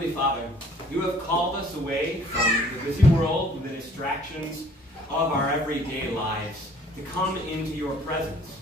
Heavenly Father, you have called us away from the busy world and the distractions of our everyday lives to come into your presence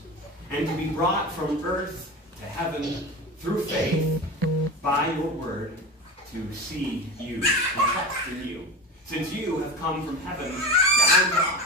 and to be brought from earth to heaven through faith by your word to see you, to trust in you, since you have come from heaven down to us.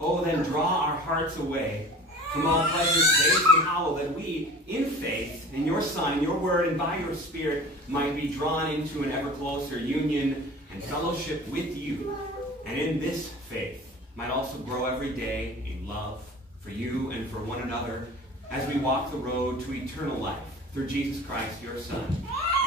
Oh, then draw our hearts away from all pleasures, days, and howl, that we, in faith, in your Son, in your word, and by your Spirit, might be drawn into an ever closer union and fellowship with you. And in this faith, might also grow every day in love for you and for one another as we walk the road to eternal life through Jesus Christ, your Son.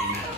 Amen.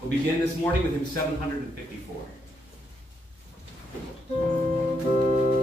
We'll begin this morning with hymn 754.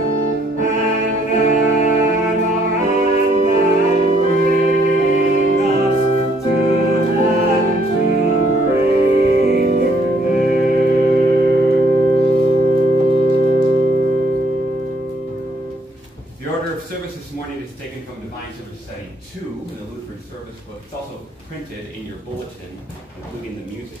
In Service Book. It's also printed in your bulletin, including the music.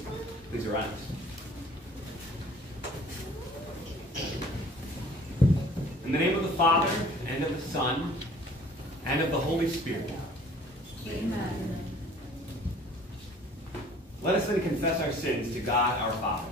Please rise. In the name of the Father, and of the Son, and of the Holy Spirit. Amen. Let us then confess our sins to God our Father.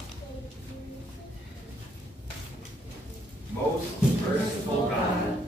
Most merciful God,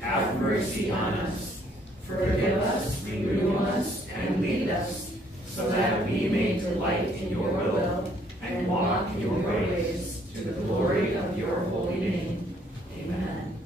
have mercy on us. Forgive us, renew us, and lead us, so that we may delight in your will and walk in your ways to the glory of your holy name. Amen.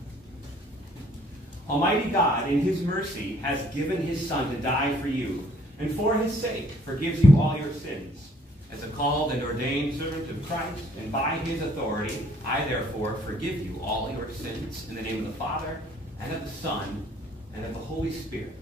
Almighty God, in his mercy, has given his Son to die for you, and for his sake forgives you all your sins. As a called and ordained servant of Christ, and by his authority, I therefore forgive you all your sins in the name of the Father, and of the Son, and of the Holy Spirit.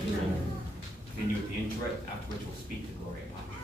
Amen. Continue with the introit, after which we'll speak to Gloria Patri.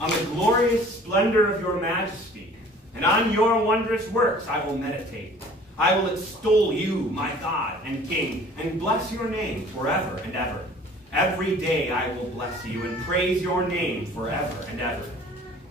On the glorious splendor of your majesty, and on your wondrous works I will meditate. I will extol you, my God and King, and bless your name forever and ever. Every day I will bless you and praise your name forever and ever.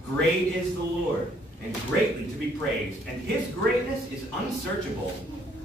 Great is the Lord, and greatly to be praised, and his greatness is unsearchable.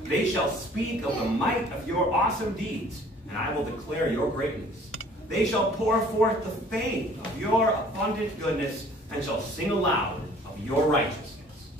They shall speak of the might of your awesome deeds, and I will declare your greatness. They shall pour forth the fame of your abundant goodness, and shall sing aloud of your righteousness.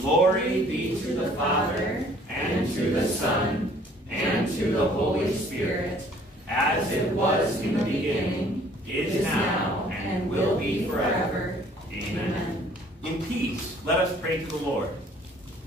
Glory be to the Father, and to the Son, and to the Holy Spirit, as it was in the beginning, is now, and will be forever. Amen. In peace, let us pray to the Lord.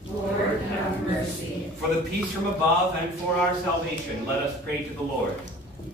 Lord, have mercy. For the peace from above and for our salvation, let us pray to the Lord.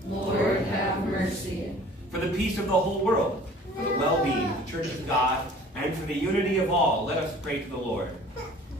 Lord, have mercy. For the peace of the whole world, for the well being of the Church of God, and for the unity of all, let us pray to the Lord.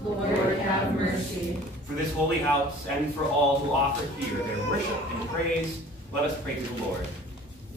Lord, have mercy. For this holy house, and for all who offer here their worship and praise, let us pray to the Lord.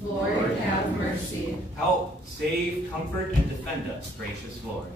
Lord, have mercy. Help, save, comfort, and defend us, gracious Lord.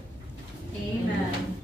Amen.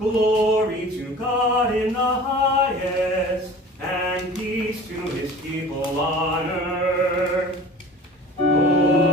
Glory to God in the highest, and peace to his people on earth. Lord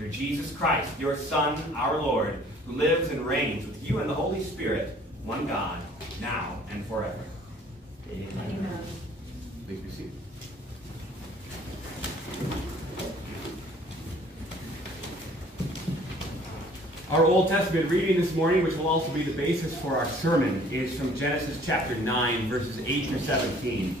17.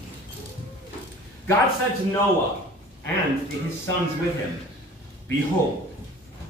God said to Noah and to his sons with him, Behold,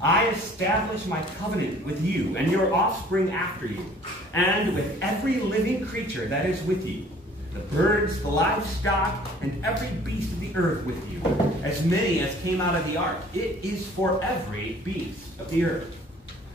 I establish my covenant with you and your offspring after you, and with every living creature that is with you the birds, the livestock, and every beast of the earth with you, as many as came out of the ark. It is for every beast of the earth.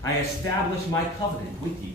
I establish my covenant with you.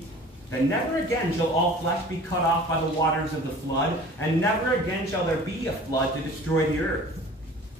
That never again shall all flesh be cut off by the waters of the flood, and never again shall there be a flood to destroy the earth.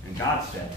And God said,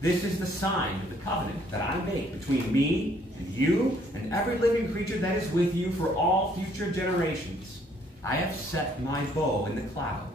This is the sign of the covenant that I make between me and you and every living creature that is with you for all future generations. I have set my bow in the cloud,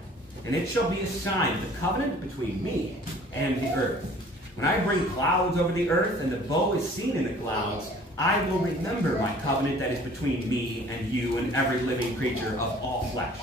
and it shall be a sign of the covenant between me and the earth. When I bring clouds over the earth, and the bow is seen in the clouds, I will remember my covenant that is between me and you and every living creature of all flesh.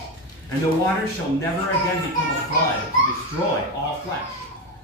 And the waters shall never again become a flood to destroy all flesh.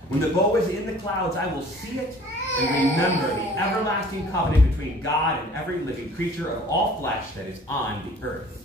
When the bow is in the clouds, I will see it and remember the everlasting covenant between God and every living creature of all flesh that is on the earth.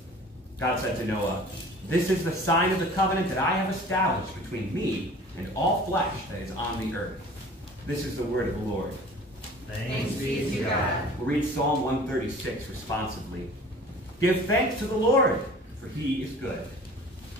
God said to Noah, This is the sign of the covenant that I have established between me and all flesh that is on the earth. This is the word of the Lord. Thanks be to God. We'll read Psalm 136 responsively. Give thanks to the Lord, for he is good.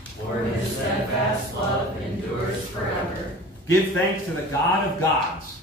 For his steadfast love endures forever. Give thanks to the God of gods.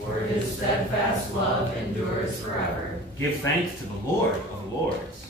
For his steadfast love endures forever. Give thanks to the Lord of lords.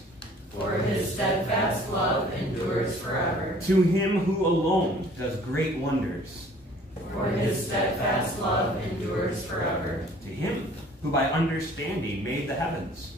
For his steadfast love endures forever. To him who alone does great wonders. For his steadfast love endures forever. To him who by understanding made the heavens.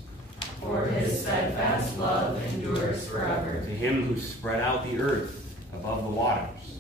For his steadfast love endures forever. To him who spread out the earth above the waters.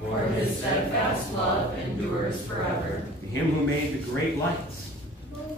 For his steadfast love endures forever. To him who made the great lights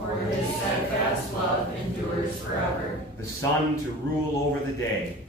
for his steadfast love endures forever. The sun to rule over the day.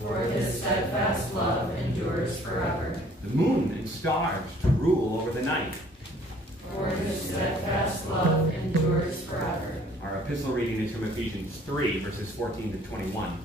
For his steadfast love endures forever. The moon and stars to rule over the night. For his steadfast love endures forever. Our epistle reading is from Ephesians 3, verses 14 to 21.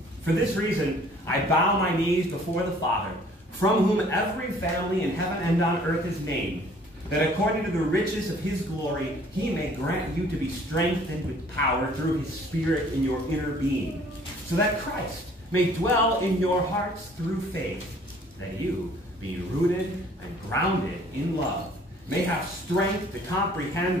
For this reason, I bow my knees before the Father, from whom every family in heaven and on earth is named that according to the riches of his glory, he may grant you to be strengthened with power through his Spirit in your inner being, so that Christ may dwell in your hearts through faith, that you, being rooted and grounded in love, may have strength to comprehend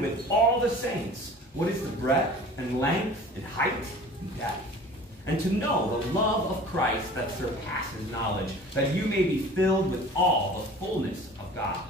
with all the saints what is the breadth and length and height and depth, and to know the love of Christ that surpasses knowledge, that you may be filled with all the fullness of God.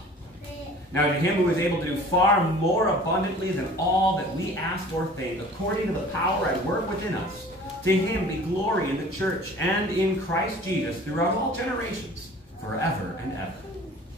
Now, to him who is able to do far more abundantly than all that we ask or think, according to the power at work within us, to him be glory in the church and in Christ Jesus throughout all generations, forever and ever.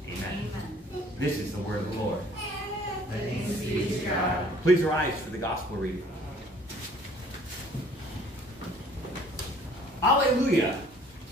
Amen. Amen. This is the word of the Lord. Thanks be to God. Please rise for the gospel reading. Alleluia.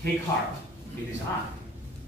Take heart. It is I.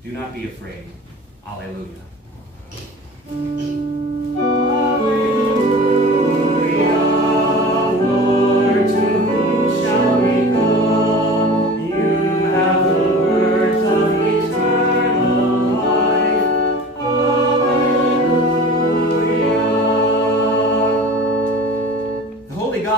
Do not be afraid. Alleluia.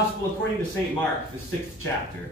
According to St. Mark, the sixth chapter.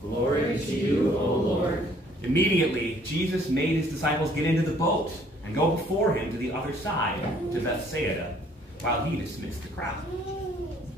Glory to you, O Lord. Immediately, Jesus made his disciples get into the boat and go before him to the other side, to Bethsaida, while he dismissed the crowd.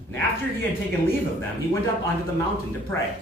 And after he had taken leave of them, he went up onto the mountain to pray.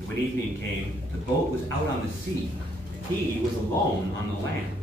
And when evening came, the boat was out on the sea, and he was alone on the land.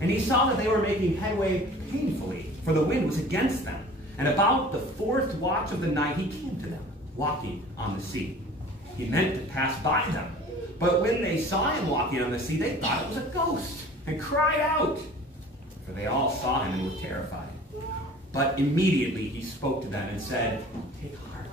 And he saw that they were making headway painfully, for the wind was against them. And about the fourth watch of the night, he came to them, walking on the sea. He meant to pass by them But when they saw him walking on the sea, they thought it was a ghost and cried out, for they all saw him and were terrified. But immediately he spoke to them and said, Take heart,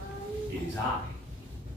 it is I.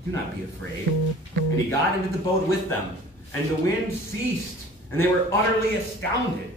Do not be afraid. And he got into the boat with them, and the wind ceased, and they were utterly astounded.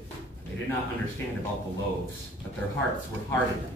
They did not understand about the loaves, but their hearts were hardened.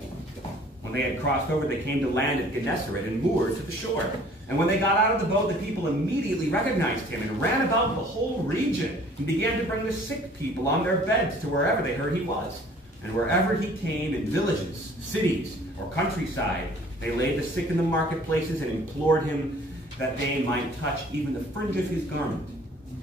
When they had crossed over, they came to land at Gennesaret and moored to the shore. And when they got out of the boat, the people immediately recognized him and ran about the whole region and began to bring the sick people on their beds to wherever they heard he was. And wherever he came, in villages, cities, or countryside, they laid the sick in the marketplaces and implored him that they might touch even the fringe of his garment.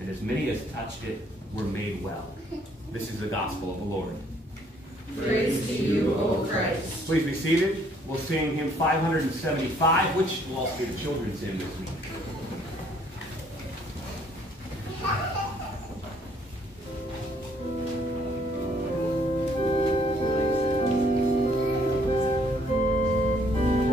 And as many as touched it were made well. This is the gospel of the Lord. Praise to you, O Christ. Please be seated. We'll sing hymn 575, which will also be the children's hymn this week.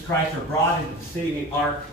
Christ are brought into the saving ark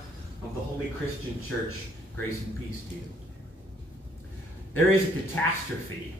of the Holy Christian Church, grace and peace to you. There is a catastrophe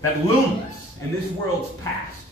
that looms in this world's past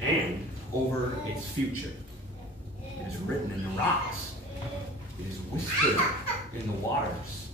and over its future. It is written in the rocks. It is whispered in the waters.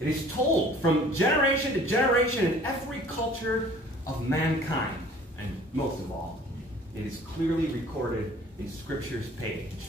It is told from generation to generation in every culture of mankind. And most of all, it is clearly recorded in Scripture's page.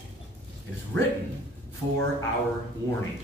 is written for our warning.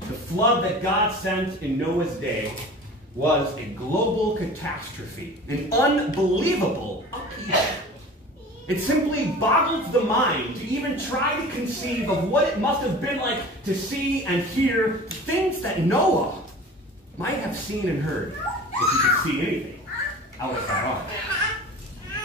The flood that God sent in Noah's day was a global catastrophe, an unbelievable upheaval. It simply boggles the mind to even try to conceive of what it must have been like to see and hear things that Noah might have seen and heard if he could see anything out of that ark.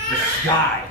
The sky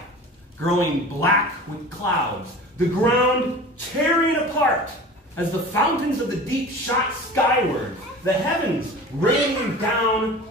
growing black with clouds, the ground tearing apart as the fountains of the deep shot skyward, the heavens raining down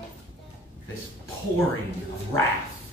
this pouring of wrath.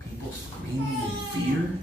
People screaming in fear,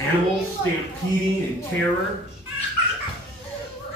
animals stampeding in terror.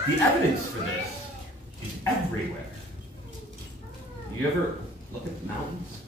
The evidence for this is everywhere. You ever look at the mountains?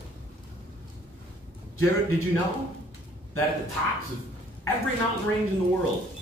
Did you, did you know that at the tops of every mountain range in the world,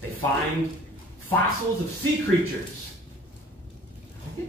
they find fossils of sea creatures? There?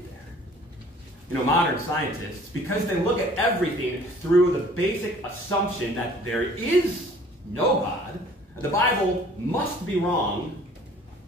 You know, modern scientists, because they look at everything through the basic assumption that there is no God, the Bible must be wrong,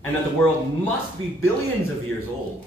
and that the world must be billions of years old,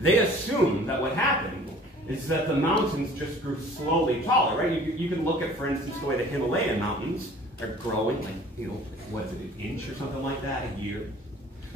they assume that what happened is that the mountains just grew slowly taller, right? You, you can look at, for instance, the way the Himalayan mountains are growing, like, you know, what is it, an inch or something like that a year.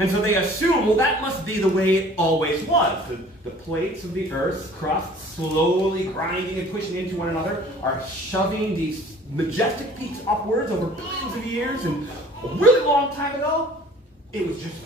And so they assume, well, that must be the way it always was. The, the plates of the Earth's crust, slowly grinding and pushing into one another, are shoving these majestic peaks upwards over billions of years. And a really long time ago, it was just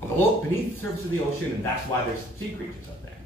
below, beneath the surface of the ocean, and that's why there's sea creatures up there.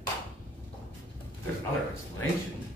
There's another explanation,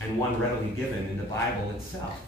and one readily given in the Bible itself.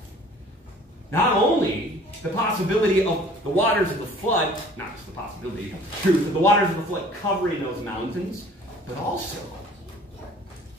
Not only the possibility of the waters of the flood, not just the possibility, truth, of the waters of the flood covering those mountains, but also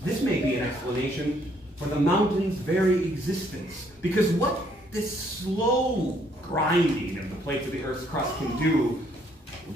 this may be an explanation for the mountain's very existence. Because what this slow grinding of the plates of the Earth's crust can do,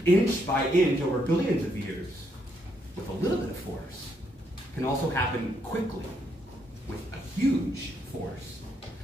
inch by inch over billions of years, with a little bit of force, can also happen quickly with a huge force.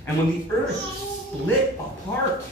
And when the earth split apart,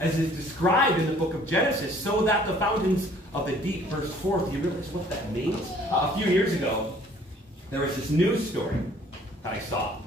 as is described in the book of Genesis, so that the fountains of the deep burst forth, do you realize what that means? Uh, a few years ago, there was this news story that I saw.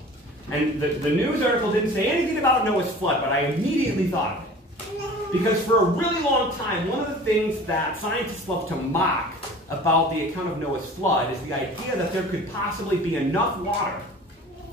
And the, the news article didn't say anything about Noah's flood, but I immediately thought of it. Because for a really long time, one of the things that scientists love to mock about the account of Noah's flood is the idea that there could possibly be enough water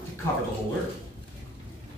to cover the whole earth.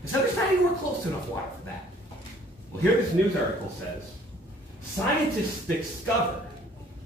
It's understanding we're close to enough water for that. Well, here this news article says scientists discover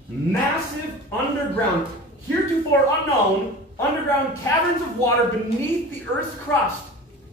massive underground, heretofore unknown, underground caverns of water beneath the Earth's crust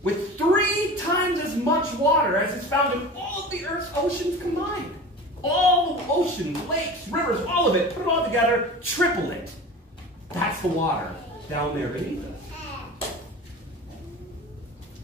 with three times as much water as is found in all of the Earth's oceans combined. All the oceans, lakes, rivers, all of it, put it all together, triple it. That's the water down there beneath us.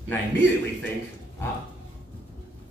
And I immediately think, ah,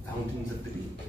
fountains of the deep.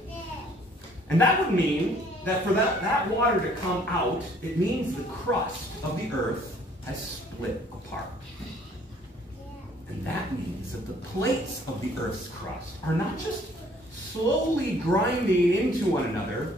And that would mean that for that, that water to come out, it means the crust of the earth has split apart. And that means that the plates of the earth's crust are not just slowly grinding into one another,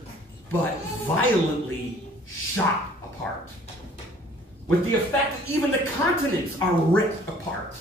but violently shot apart. With the effect that even the continents are ripped apart.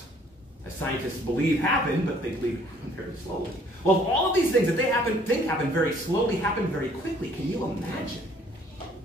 Scientists believe happen, but they believe very slowly. Well, if all of these things that they happen, think happen very slowly, happen very quickly, can you imagine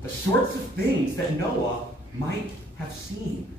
the sorts of things that Noah might have seen?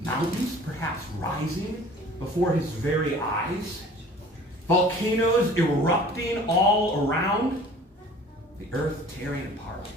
Mountains perhaps rising before his very eyes, volcanoes erupting all around, the earth tearing apart.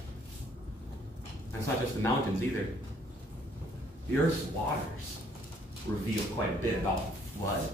And it's not just the mountains either. The earth's waters reveal quite a bit about the flood.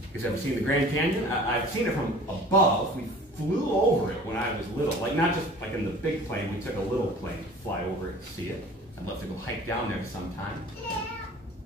Because I've seen the Grand Canyon. I, have seen it from above. We flew over it when I was little. Like not just like in the big plane. We took a little plane to fly over it to see it. I'd love to go hike down there sometime.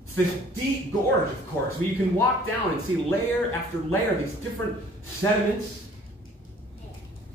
It's this deep gorge, of course, where you can walk down and see layer after layer these different sediments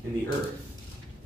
in the earth.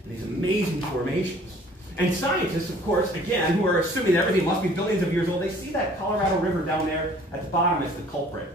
These amazing formations. And scientists, of course, again, who are assuming that everything must be billions of years old, they see that Colorado River down there at the bottom as the culprit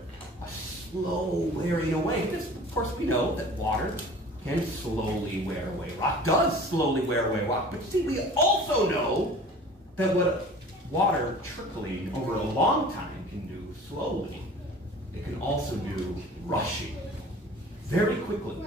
A slow wearing away. Because, of course, we know that water can slowly wear away rock, does slowly wear away rock. But see, we also know that what water trickling over a long time can do slowly, it can also do rushing very quickly.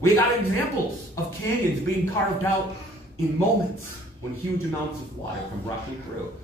We got examples of canyons being carved out in moments when huge amounts of water come rushing through.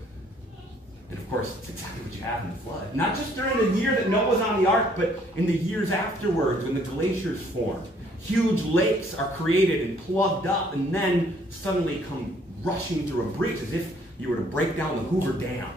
And of course, it's exactly what you have in the flood. Not just during the year that Noah was on the ark, but in the years afterwards when the glaciers form. Huge lakes are created and plugged up and then suddenly come rushing through a breach as if you were to break down the Hoover Dam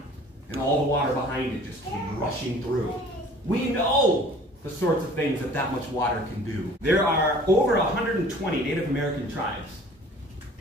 and all the water behind it just came rushing through. We know the sorts of things that that much water can do. There are over 120 Native American tribes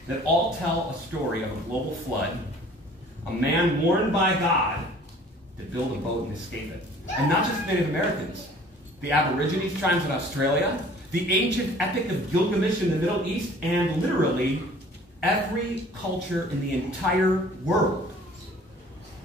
that all tell a story of a global flood, a man warned by God to build a boat and escape it. And not just Native Americans, the Aborigines tribes in Australia, the ancient epic of Gilgamesh in the Middle East, and literally every culture in the entire world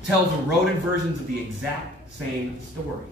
tells eroded versions of the exact same story.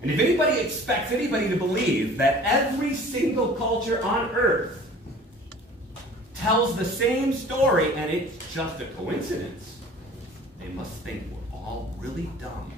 And if anybody expects anybody to believe that every single culture on earth tells the same story and it's just a coincidence, they must think we're all really dumb.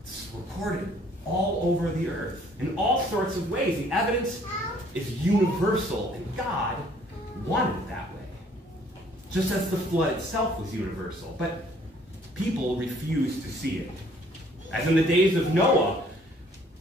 It's recorded all over the earth in all sorts of ways. The evidence is universal, and God wanted it that way. Just as the flood itself was universal. But people refused to see it. As in the days of Noah,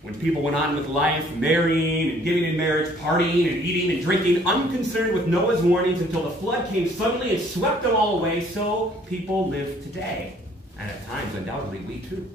when people went on with life, marrying and giving in marriage, partying and eating and drinking, unconcerned with Noah's warnings until the flood came suddenly and swept them all away, so people live today. And at times, undoubtedly, we too.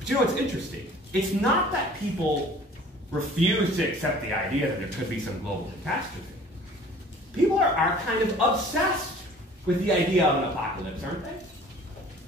But you know what's interesting? It's not that people refuse to accept the idea that there could be some global catastrophe. People are, are kind of obsessed with the idea of an apocalypse, aren't they?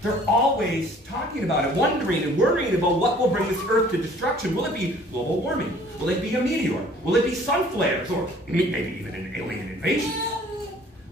They're always talking about it, wondering and worrying about what will bring this earth to destruction. Will it be global warming? Will it be a meteor? Will it be sun flares? Or maybe even an alien invasion?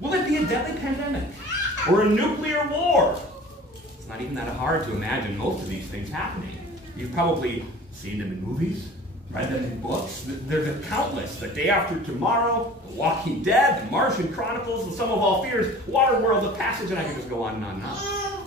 Will it be a deadly pandemic? Or a nuclear war? It's not even that hard to imagine most of these things happening. You've probably seen them in movies, read them in books. There's a countless. The Day After Tomorrow, The Walking Dead, The Martian Chronicles, The Sum of All Fears, Waterworld, The Passage, and I can just go on and on and on.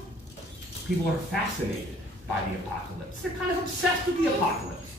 People are fascinated by the apocalypse. They're kind of obsessed with the apocalypse.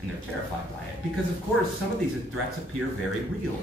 And they're terrified by it because, of course, some of these threats appear very real.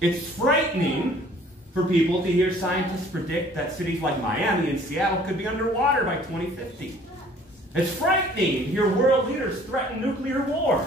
It's frightening for people to hear scientists predict that cities like Miami and Seattle could be underwater by 2050. It's frightening to hear world leaders threaten nuclear war.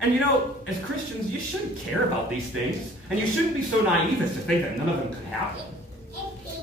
And you know, as Christians, you shouldn't care about these things. And you shouldn't be so naive as to think that none of them could happen.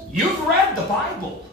You've read the Bible.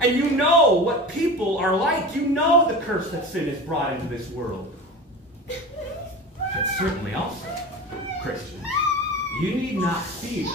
And you know what people are like. You know the curse that sin has brought into this world. But certainly also, Christians, you need not fear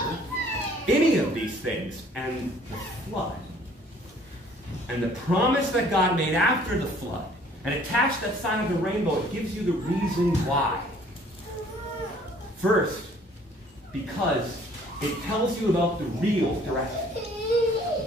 any of these things. And the flood, and the promise that God made after the flood, and attached that sign of the rainbow, it gives you the reason why. First, because it tells you about the real threat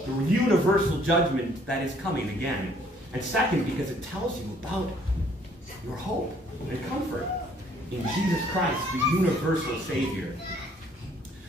the universal judgment that is coming again. And second, because it tells you about your hope and comfort in Jesus Christ, the universal Savior.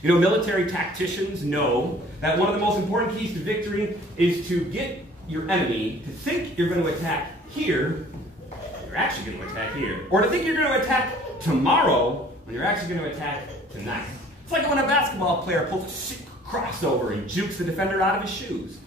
You know, military tacticians know that one of the most important keys to victory is to get your enemy to think you're going to attack here, you're actually going to attack here. Or to think you're going to attack tomorrow, when you're actually going to attack tonight. It's like when a basketball player pulls a crossover and jukes the defender out of his shoes.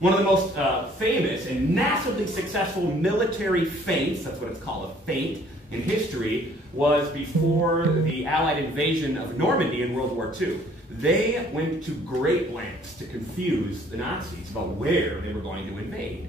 One of the most uh, famous and massively successful military feints, that's what it's called, a feint, in history, was before the Allied invasion of Normandy in World War II. They went to great lengths to confuse the Nazis about where they were going to invade.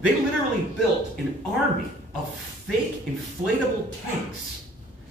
They literally built an army of fake inflatable tanks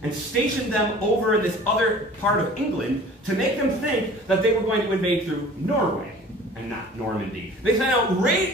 and stationed them over in this other part of England to make them think that they were going to invade through Norway and not Normandy. They sent out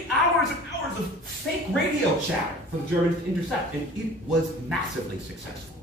hours and hours of fake radio chatter for the Germans to intercept, and it was massively successful.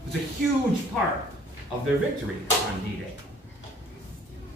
It was a huge part of their victory on D-Day.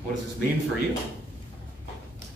What does this mean for you?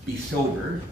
Be sober,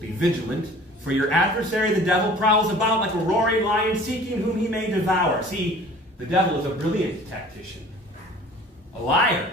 be vigilant, for your adversary, the devil, prowls about like a roaring lion, seeking whom he may devour. See, the devil is a brilliant tactician, a liar,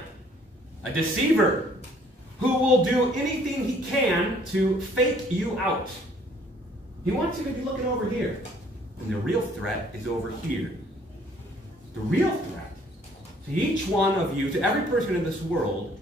a deceiver who will do anything he can to fake you out. He wants you to be looking over here. And the real threat is over here. The real threat to each one of you, to every person in this world,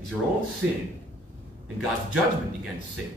is your own sin and God's judgment against sin.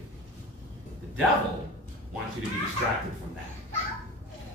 The devil wants you to be distracted from that.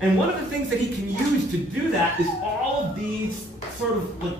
And one of the things that he can use to do that is all of these sort of like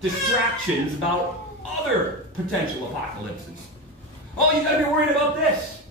distractions about other potential apocalypses. Oh, you gotta be worried about this.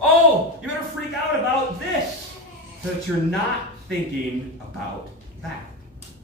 Oh, you better freak out about this. So that you're not thinking about that,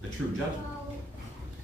the true judgment.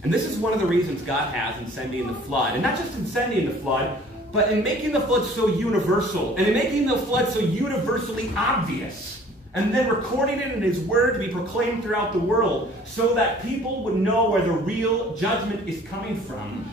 And this is one of the reasons God has in sending the flood. And not just in sending the flood, but in making the flood so universal and in making the flood so universally obvious. And then recording it in His Word to be proclaimed throughout the world so that people would know where the real judgment is coming from.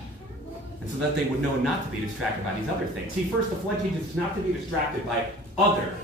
And so that they would know not to be distracted by these other things. See, first, the flood teaches not to be distracted by other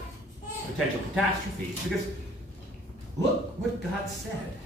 potential catastrophes. Because look what God said.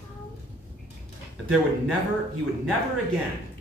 That there would never, He would never again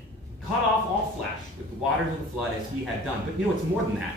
cut off all flesh with the waters of the flood as he had done. But you know, it's more than that.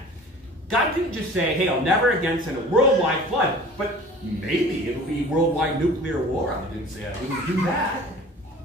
God didn't just say, hey, I'll never again send a worldwide flood, but maybe it'll be worldwide nuclear war. I didn't say I wouldn't do that.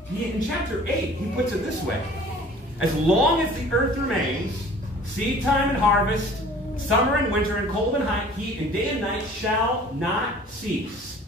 He, in chapter 8, he puts it this way As long as the earth remains, seed time and harvest, summer and winter, and cold and hot, heat, and day and night shall not cease.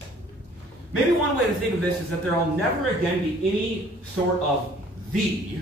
Maybe one way to think of this is that there will never again be any sort of the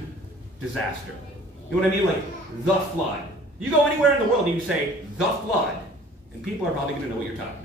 disaster. You know what I mean? Like the flood. You go anywhere in the world and you say the flood, and people are probably going to know what you're talking about.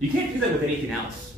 You can't do that with anything else.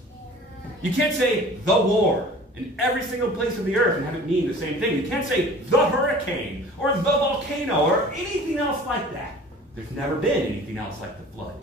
You can't say the war in every single place of the earth and have it mean the same thing. You can't say the hurricane or the volcano or anything else like that. There's never been anything else like the flood.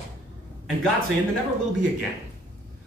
And God's saying there never will be again.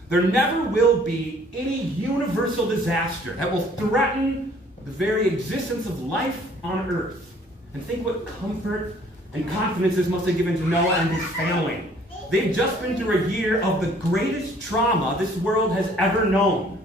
There never will be any universal disaster that will threaten the very existence of life on earth. And think what comfort and confidence this must have given to Noah and his family. They've just been through a year of the greatest trauma this world has ever known.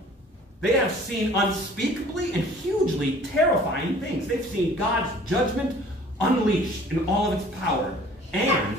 They have seen unspeakably and hugely terrifying things. They've seen God's judgment unleashed in all of its power. And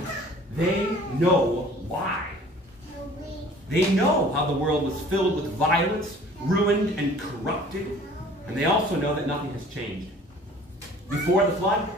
they know why. They know how the world was filled with violence, ruined, and corrupted. And they also know that nothing has changed. Before the flood,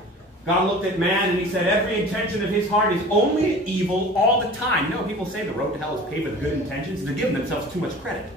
God looked at man and he said, Every intention of his heart is only evil all the time. You know, people say the road to hell is paved with good intentions. They're giving themselves too much credit.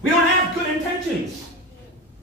We don't have good intentions.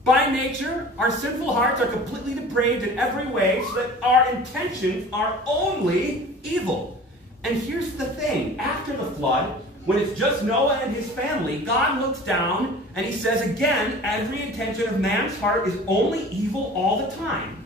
By nature, our sinful hearts are completely depraved in every way, so that our intentions are only evil. And here's the thing after the flood, when it's just Noah and his family, God looks down and he says again, every intention of man's heart is only evil all the time.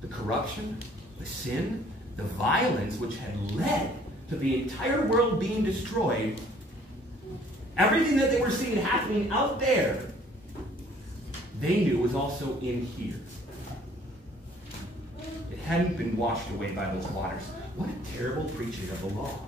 The corruption, the sin, the violence which had led to the entire world being destroyed, everything that they were seeing happening out there, they knew was also in here. It hadn't been washed away by those waters. What a terrible preaching of the law.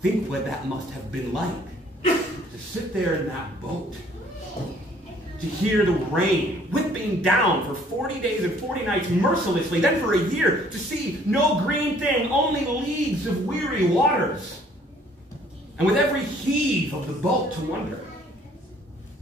Think what that must have been like to sit there in that boat, to hear the rain whipping down for 40 days and 40 nights mercilessly, then for a year to see no green thing, only leagues of weary waters. And with every heave of the boat to wonder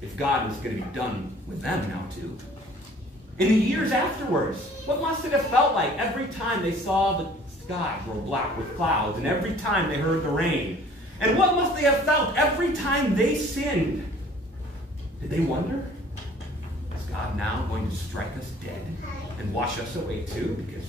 if God was going to be done with them now, too. In the years afterwards, what must it have felt like every time they saw the sky grow black with clouds and every time they heard the rain? And what must they have felt every time they sinned? Did they wonder? God now going to strike us dead and wash us away too because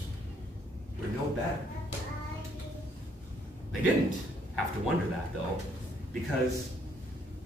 we're no better? They didn't have to wonder that though, because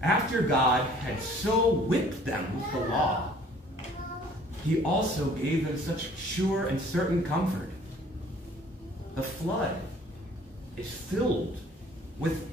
after God had so whipped them with the law, he also gave them such sure and certain comfort. The flood is filled with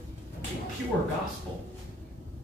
pure gospel.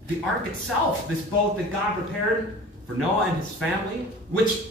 The ark itself, this boat that God prepared for Noah and his family, which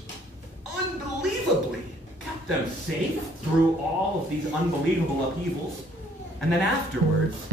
unbelievably kept them safe through all of these unbelievable upheavals. And then afterwards,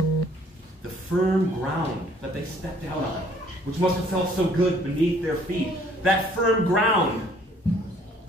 the firm ground that they stepped out on which must have felt so good beneath their feet. That firm ground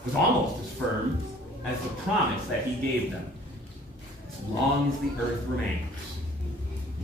was almost as firm as the promise that he gave them. As long as the earth remains,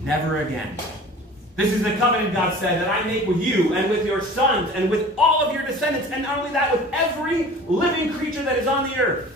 never again. This is the covenant, God said, that I make with you and with your sons and with all of your descendants, and not only that, with every living creature that is on the earth.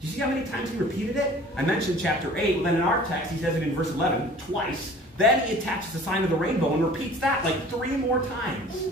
Do you see how many times he repeated it? I mentioned chapter 8, but then in our text, he says it in verse 11 twice. Then he attaches the sign of the rainbow and repeats that like three more times.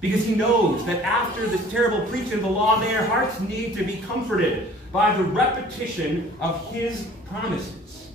Because he knows that after this terrible preaching of the law, their hearts need to be comforted by the repetition of his promises.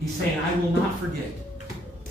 He's saying, I will not forget.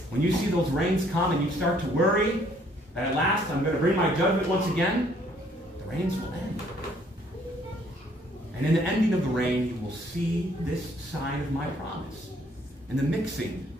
When you see those rains come and you start to worry that at last I'm going to bring my judgment once again, the rains will end. And in the ending of the rain, you will see this sign of my promise. In the mixing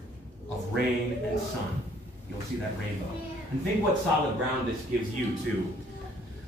of rain and sun, you'll see that rainbow. And think what solid ground this gives you, too.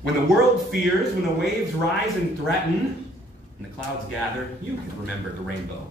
When the world fears, when the waves rise and threaten, and the clouds gather, you can remember the rainbow.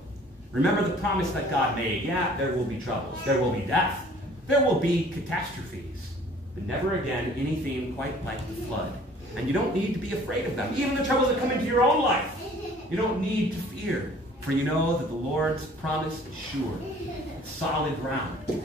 Remember the promise that God made. Yeah, there will be troubles, there will be death, there will be catastrophes, but never again anything quite like the flood. And you don't need to be afraid of them. Even the troubles that come into your own life, you don't need to fear. For you know that the Lord's promise is sure, solid ground.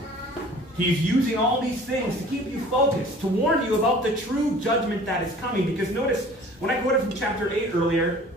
He's using all these things to keep you focused, to warn you about the true judgment that is coming. Because notice, when I quoted from chapter 8 earlier,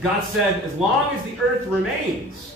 God said, as long as the earth remains,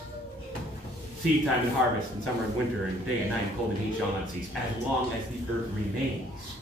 seed time and harvest, and summer and winter, and day and night, and cold and heat shall not cease, as long as the earth remains.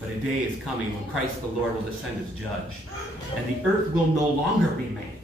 But a day is coming when Christ the Lord will descend as judge, and the earth will no longer remain.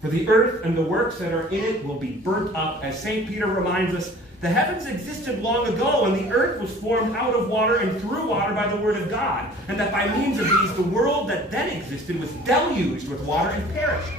For the earth and the works that are in it will be burnt up. As St. Peter reminds us, the heavens existed long ago, and the earth was formed out of water and through water by the word of God. And that by means of these, the world that then existed was deluged with water and perished.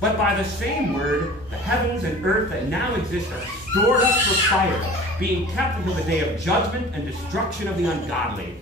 But by the same word, the heavens and earth that now exist are stored up for fire, being kept until the day of judgment and destruction of the ungodly.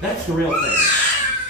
That's the real thing.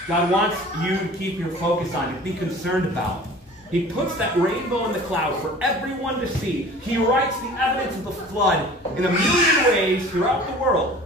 God wants you to keep your focus on it, be concerned about. He puts that rainbow in the cloud for everyone to see. He writes the evidence of the flood in a million ways throughout the world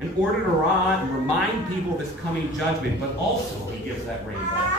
in order to remind people of this coming judgment, but also he gives that rainbow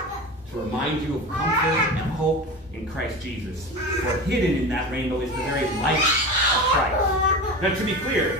to remind you of comfort and hope in Christ Jesus. For hidden in that rainbow is the very light of Christ. Now, to be clear,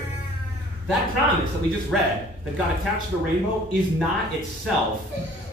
that promise that we just read that God attached to the rainbow is not itself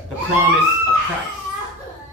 the promise of Christ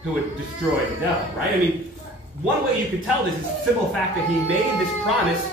who would destroy the devil, right? I mean, one way you could tell this is the simple fact that he made this promise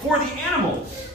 for the animals.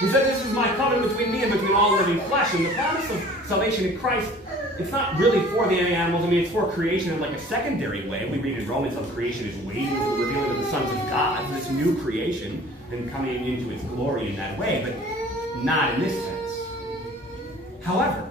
He said, This is my covenant between me and between all living flesh. And the promise of salvation in Christ, it's not really for the animals. I mean, it's for creation in like a secondary way. We read in Romans how creation is waiting for the revealing of the sons of God, this new creation, and coming into its glory in that way, but not in this sense. However,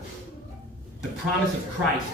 the promise of Christ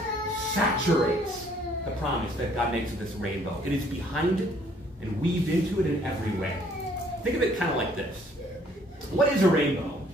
saturates the promise that God makes of this rainbow. It is behind it and weaved into it in every way. Think of it kind of like this. What is a rainbow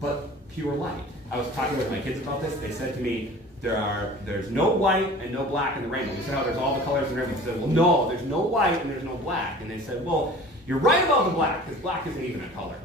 but pure light? I was talking with my kids about this. They said to me, there are there's no white and no black in the rainbow. We said, oh, there's all the colors and everything. They said, well, no, there's no white and there's no black. And they said, well, you're right about the black, because black isn't even a color.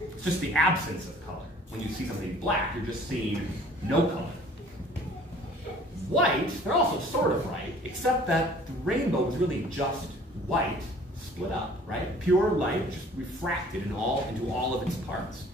It's just the absence of color. When you see something black, you're just seeing no color white, they're also sort of right, except that the rainbow is really just white split up, right? Pure light just refracted in all, into all of its parts.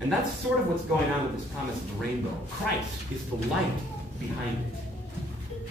And that's sort of what's going on with this promise of the rainbow. Christ is the light behind it.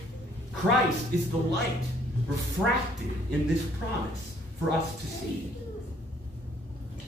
Christ is the light refracted in this promise for us to see.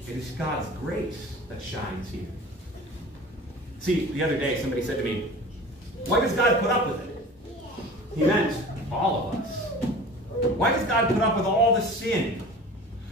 It is God's grace that shines here. See, the other day somebody said to me, why does God put up with it? He meant all of us. Why does God put up with all the sin?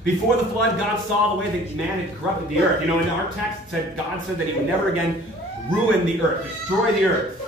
Before the flood, God saw the way that man had corrupted the earth. You know, in our text, it said God said that he would never again ruin the earth, destroy the earth.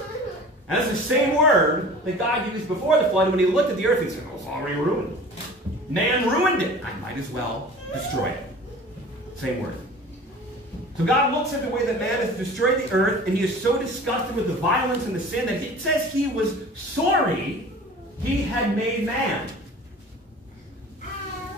And that's the same word that God used before the flood when he looked at the earth and said, Oh, it's already ruined. Man ruined it. I might as well destroy it. Same word. So God looks at the way that man has destroyed the earth, and he is so disgusted with the violence and the sin that it says he was sorry he had made man.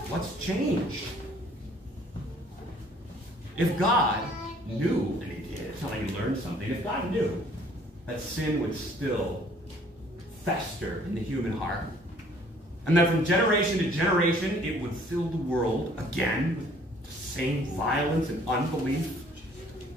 What's changed? If God knew, and he did, it's not like he learned something, if God knew that sin would still fester in the human heart, and that from generation to generation it would fill the world again with the same violence and unbelief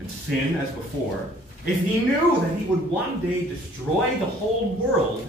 and sin as before, if he knew that he would one day destroy the whole world,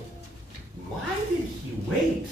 why did he wait?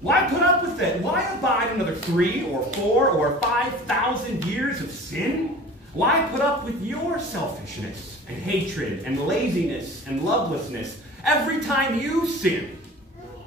Why put up with it? Why abide another three or four or five thousand years of sin? Why put up with your selfishness and hatred and laziness and lovelessness every time you sin?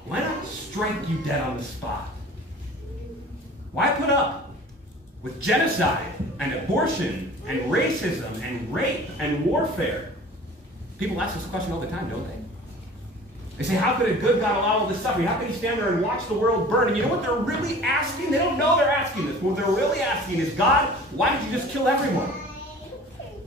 Why not strike you dead on the spot? Why put up with genocide and abortion and racism and rape and warfare? People ask this question all the time, don't they? They say, How could a good God allow all this suffering? How could he stand there and watch the world burn? And you know what they're really asking? They don't know they're asking this. What they're really asking is, God, why did you just kill everyone?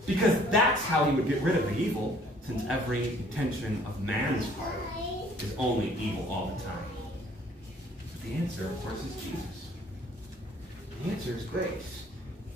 Because that's how he would get rid of the evil, since every intention of man's heart is only evil all the time. But the answer, of course, is Jesus. The answer is grace.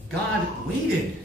God waited.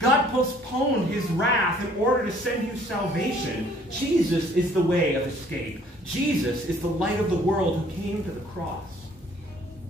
God postponed his wrath in order to send you salvation. Jesus is the way of escape. Jesus is the light of the world who came to the cross.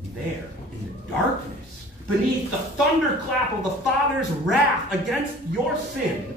There, in the darkness, beneath the thunderclap of the Father's wrath against your sin,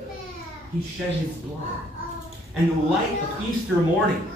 he shed his blood. And the light of Easter morning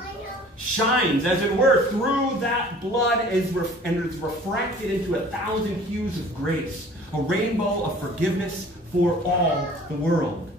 shines, as it were, through that blood is ref- and is refracted into a thousand hues of grace, a rainbow of forgiveness for all the world.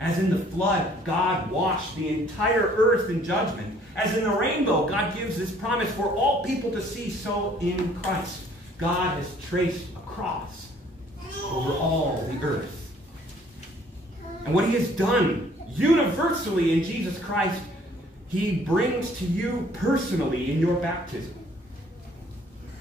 As in the flood, God washed the entire earth in judgment. As in the rainbow, God gives this promise for all people to see, so in Christ, God has traced a cross over all the earth. And what he has done universally in Jesus Christ, he brings to you personally in your baptism.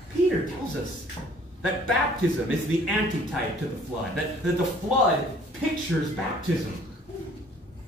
Peter tells us that baptism is the antitype to the flood, that, that the flood pictures baptism.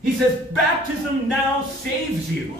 He says, Baptism now saves you.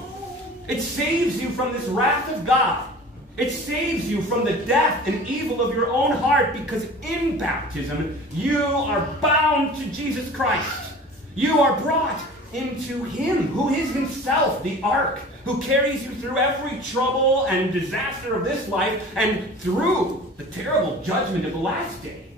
It saves you from this wrath of God. It saves you from the death and evil of your own heart because in baptism you are bound to Jesus Christ. You are brought into Him, who is Himself, the ark, who carries you through every trouble and disaster of this life and through the terrible judgment of the last day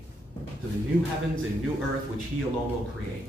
to the new heavens and new earth which He alone will create.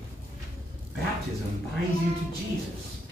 Baptism binds you to Jesus,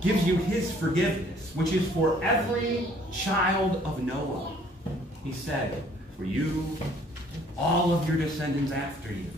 gives you His forgiveness, which is for every child of Noah. He said, For you, all of your descendants after you.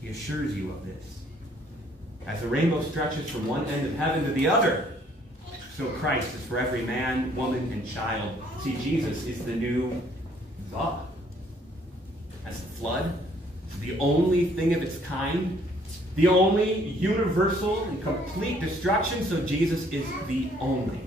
He assures you of this. As the rainbow stretches from one end of heaven to the other, so Christ is for every man, woman, and child. See, Jesus is the new the. As the flood the only thing of its kind, the only universal and complete destruction, so Jesus is the only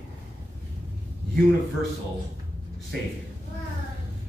universal Savior.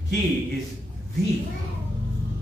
He is the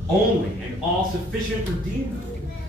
only and all sufficient Redeemer.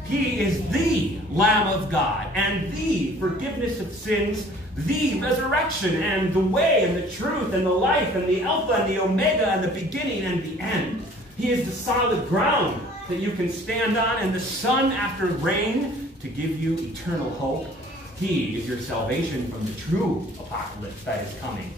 He is the Lamb of God and the forgiveness of sins, the resurrection and the way and the truth and the life and the Alpha and the Omega and the beginning and the end. He is the solid ground that you can stand on and the sun after rain to give you eternal hope. He is your salvation from the true apocalypse that is coming.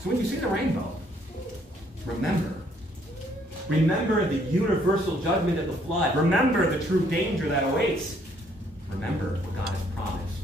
So when you see the rainbow, remember Remember the universal judgment of the flood. Remember the true danger that awaits. Remember what God has promised.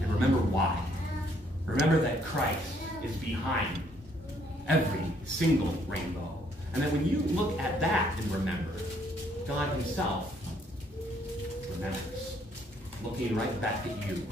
And remember why. Remember that Christ is behind every single rainbow. And that when you look at that and remember, God Himself remembers, looking right back at you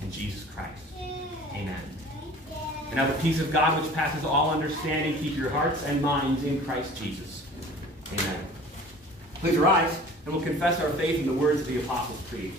in Jesus Christ. Amen. And now the peace of God, which passes all understanding, keep your hearts and minds in Christ Jesus. Amen. Please rise, and we'll confess our faith in the words of the Apostles' Creed.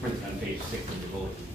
Print on page six of the bulletin.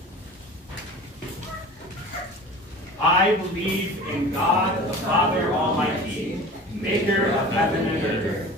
I believe in God, the Father Almighty, maker of heaven and earth,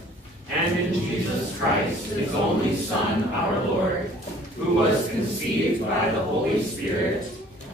and in Jesus Christ, his only Son, our Lord, who was conceived by the Holy Spirit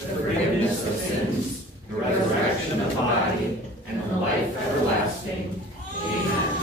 the forgiveness of sins, the resurrection of the body, and the life everlasting. Amen.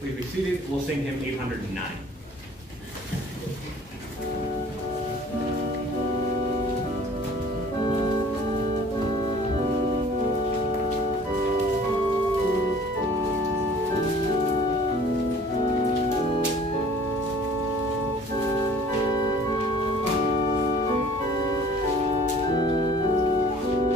Please be seated. We'll sing hymn 809.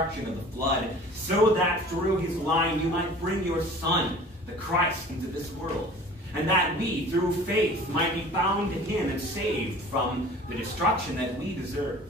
Destruction of the flood, so that through his line you might bring your Son, the Christ, into this world, and that we, through faith, might be bound to him and saved from the destruction that we deserve.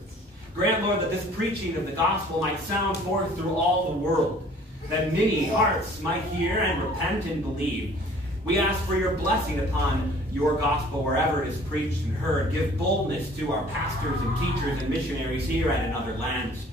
Grant, Lord, that this preaching of the gospel might sound forth through all the world, that many hearts might hear and repent and believe we ask for your blessing upon your gospel wherever it is preached and heard. Give boldness to our pastors and teachers and missionaries here and in other lands.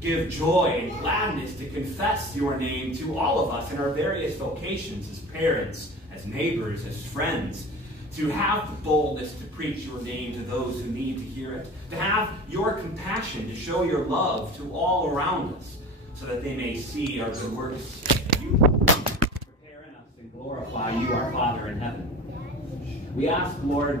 Give joy and gladness to confess your name to all of us in our various vocations as parents, as neighbors, as friends. To have the boldness to preach your name to those who need to hear it. To have your compassion to show your love to all around us so that they may see our good works You prepare in us and glorify you, our Father in heaven. We ask, Lord,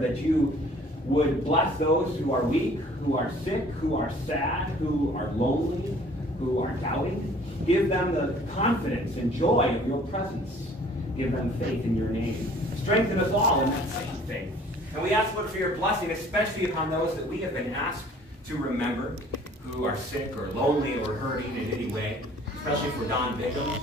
that you would bless those who are weak, who are sick, who are sad, who are lonely, who are doubting. Give them the confidence and joy of your presence. Give them faith in your name. Strengthen us all in that same faith. And we ask, Lord, for your blessing, especially upon those that we have been asked to remember who are sick or lonely or hurting in any way, especially for Don Bickham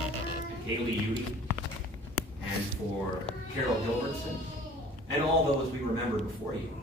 and Kaylee Ude and for Carol Gilbertson, and all those we remember before you.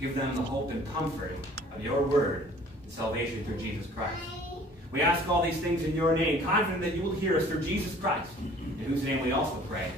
Give them the hope and comfort of your word and salvation through Jesus Christ. We ask all these things in your name, confident that you will hear us through Jesus Christ, in whose name we also pray.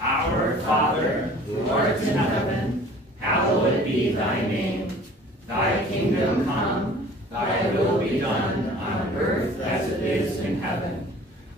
Our Father, who art in heaven, hallowed be thy name. Thy kingdom come, thy will be done on earth as it is in heaven.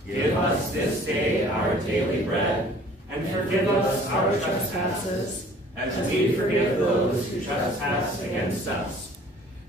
Give us this day our daily bread, and forgive us our trespasses, as we forgive those who trespass against us.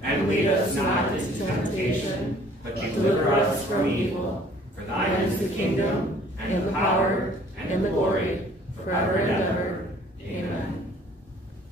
And lead us not into temptation, but deliver us from evil. For thine is the kingdom, and the power, and the glory, forever and ever. Amen.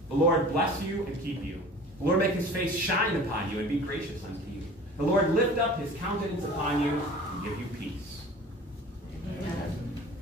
The Lord bless you and keep you. The Lord make his face shine upon you and be gracious unto you. The Lord lift up his countenance upon you and give you peace.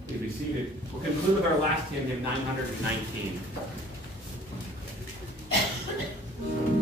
Please be seated. We'll conclude with our last hymn, hymn 919. Thank you.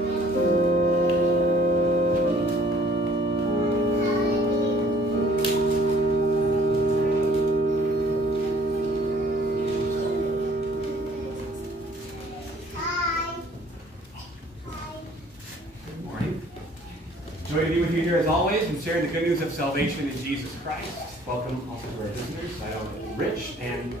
To be with you here as always and sharing the good news of salvation in Jesus Christ. Welcome also to our visitors. I know Rich and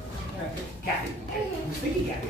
Kathy. Was thinking Kathy.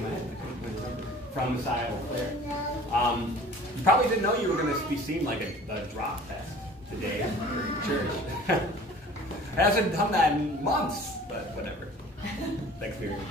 From the side of Claire. Um, you probably didn't know you were going to be seen like a, a drop test today at church. Hasn't done that in months, but whatever. Thanks, Experience.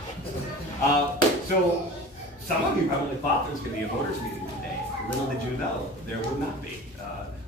Uh, so, some of you probably thought there was going to be a voters meeting today. Little did you know, there would not be.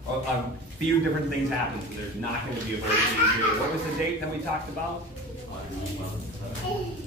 A, a few different things happen, so there's not going to be a voters meeting today. What was the date that we talked about?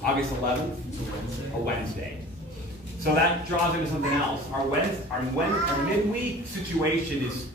August 11th? A Wednesday. So that draws into something else. Our, Wednesday, our, our midweek situation is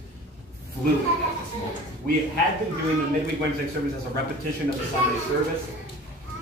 fluid at this moment. We had been doing the midweek Wednesday service as a repetition of the Sunday service,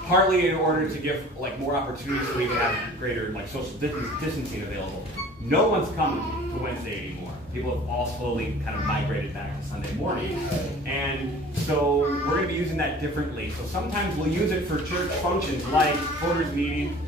partly in order to give like more opportunities so we could have greater like social distancing available. No one's coming to Wednesday anymore. People have all slowly kind of migrated back to Sunday morning. And so we're going to be using that differently. So sometimes we'll use it for church functions like voters meeting.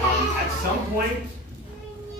Um, at some point,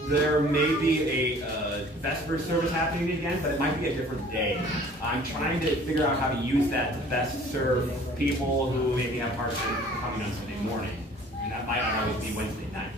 there may be a uh, Vesper service happening again, but it might be a different day. I'm trying to figure out how to use that to best serve people who maybe have hard time coming on Sunday morning. And that might not always be Wednesday night.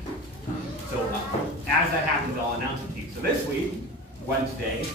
So uh, as that happens, I'll announce it to you. So this week, Wednesday,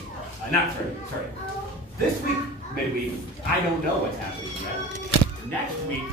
uh, not sorry, sorry. This week, midweek, I don't know what's happening yet. Next week,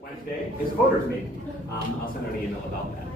Wednesday, is voters meeting. Um, I'll send out an email about that.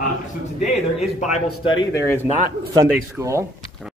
Uh, so today there is Bible study. There is not Sunday school.